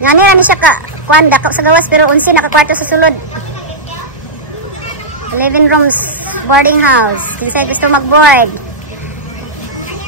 Nga nila ni siya ka, kuan, dako sa gawas, pero unsi nakakwarto sa sulod. 11 rooms, boarding house. Kung sa'yo gusto mag-board.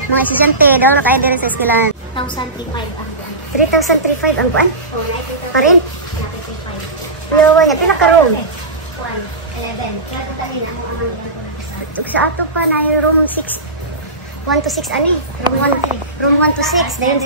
Mga estudyante, daw kayo dito sa eskwelahan. 1,035 ang buwan. 3,035 ang kuan? 93,000. Pa rin? 93,500. Yawa niya, pila ka room? 1, 11. Kaya ang ko na kasama. Ito sa ato pa na room 6. 1 to 6 ani? Room 1 room 1 to 6. Dayon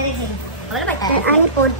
Wala ba tayo? ani pod.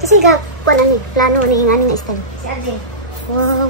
Kasi ga kuan ani plano ni ingani na istay. Si Arjun. Wow.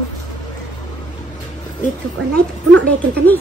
Ito ko na ito puno dai kinta ni.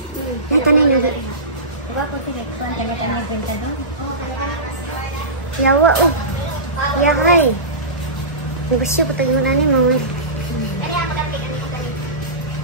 Yan tanay na. Diba po sige, kuwan kanya kanya benta doon? Yawa oh. Yahay. Negosyo pa tayo na ni mga. Ko.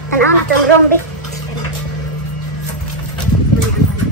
Tanaw na to room bi.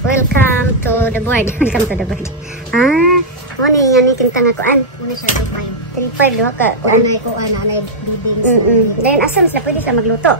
Welcome to the board. Welcome to the board. Ah, mo ni nga ni kinta nga kuan. Muna siya to. 35 duha ka kuan. na ko ana na bibing. Mm -mm. Then asam sila pwede sila magluto.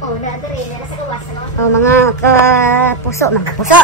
Oh, da dere na sa gawas gawas. Oh, mga kapuso, mga kapuso.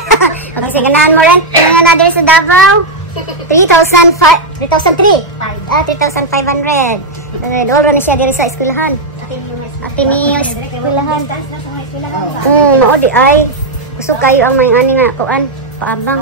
okay, sige, ganahan mo rin. Nga na sa Davao? 3,005, 3,003. Ah, 3,500. Uh, Doon rin siya diri sa eskwelahan. Ateneos, eskwelahan. Na? Hmm, mao di ay. Gusto kayo ang may ani nga kuan, paabang.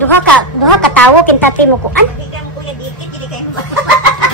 Duha ka, duha ka tawo kintati mo kuan. Hindi ka mo kuya dikit, hindi kayo ba?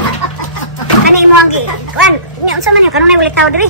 Ani mo ang gi. Kuan, ni unsa man yung kanunay ulit tawo diri?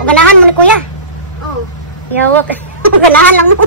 O ganahan mo ni kuya. Oo. Yawa ka. ganahan lang mo.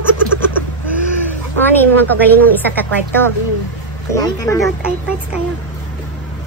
O ni mo ang kagalingong isa ka kwarto. Kuya, ay ka iPads kayo.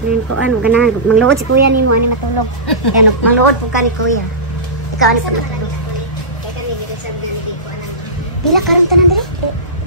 Ngayon ko, ano, ganahan. Mangluod si kuya ni mo, ano matulog. Yan, mangluod po ka ni kuya. Ikaw, ano pa matulog. Ko Pila ka rin tanan diri?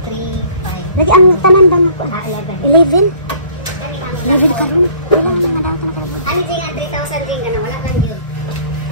3, 5, Lagi ang tanan ba mo ko? ah, 11. 11? 11 ka rin? Ano din ang 3,000 din kana wala lang yun.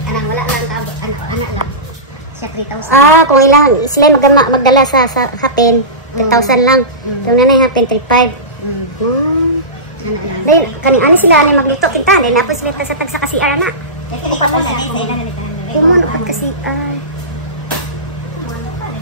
Kanang wala lang ano ana lang. Siya 3,000. Ah, kung ilang, sila magdala, magdala sa, sa hapin, 10,000 lang. Mm. Yung nanay hapin, 3,500. Mm. Hmm. Dahil, kaning ani sila, ani magluto kita. Dahil napos sila sa tag sa kasiar na. Kasi ina na ka kasi, ay.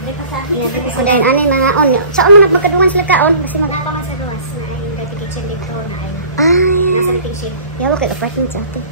Ano pa, libre pa sa akin. O dahil ani mga on. Saan mo nagpagkaduan sila kaon? Kasi mag... Wala pa sa duwas na yung dati kitchen dito na ay Ay, nasa meeting ship. yawa kay apartment sa atin.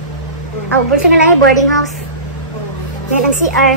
Ah, oh, bulso na lang eh, boarding house. Dahil ang CR.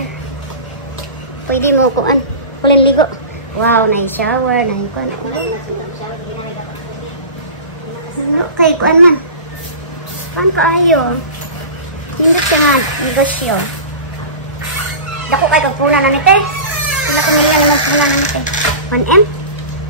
Pwede mo kung an. Kulin ligo. Wow, na shower, na yung kuan. Wala na sa siya ginaway dapat. Ano kay kuan man? Kuan ka ayo. Hindi siya man, negosyo. Dako kay kagpuna na nite. Sila pamilya ni magpuna na nite. 1M?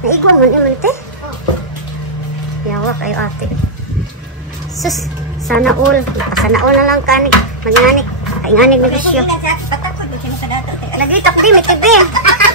Naigwang 1M na nite? Yawa kayo ate. Sus, sana all. Sana all na lang kanig. Manganig. Kainganig sa dato. Lagi takbi, may tibi.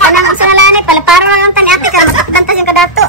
Anang sa lalani, palaparo na lang tani ate. Kaya magkantas yung kadato.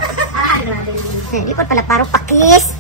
Grabe. Eh, di pa palaparo, pakis.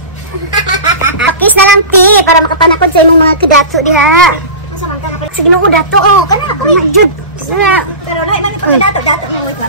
pakis na lang ti, para makapanakod sa imong mga kadato diha. Sa na ginoo dato, oh. Kana, uy, jud. Nga, pero na dato dato ito.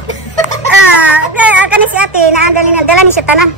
ah, ka- kani si ate, naandali na, dala ni siya tanan.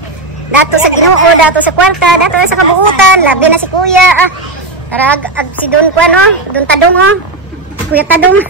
Dato sa ginoo, dato sa kwarta, dato sa kabuutan, labi na si kuya, ah. Tara, ag, ag si Don ko, ano? Don Tadong, oh. Kuya Tadong.